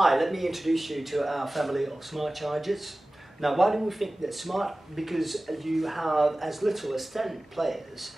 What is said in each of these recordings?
Hi, let me introduce you to our family of smart chargers. Now, why do we think they're smart? Because you have as little as 10 players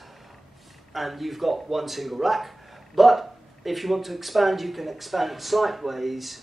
and you've got one single rack. But if you want to expand, you can expand sideways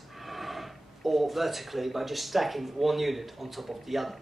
or vertically by just stacking one unit on top of the other.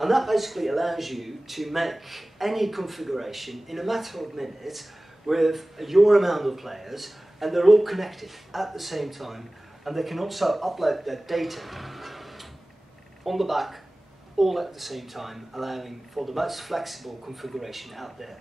And that basically allows you to make any configuration in a matter of minutes with your amount of players and they're all connected at the same time and they can also upload their data on the back all at the same time allowing for the most flexible configuration out there.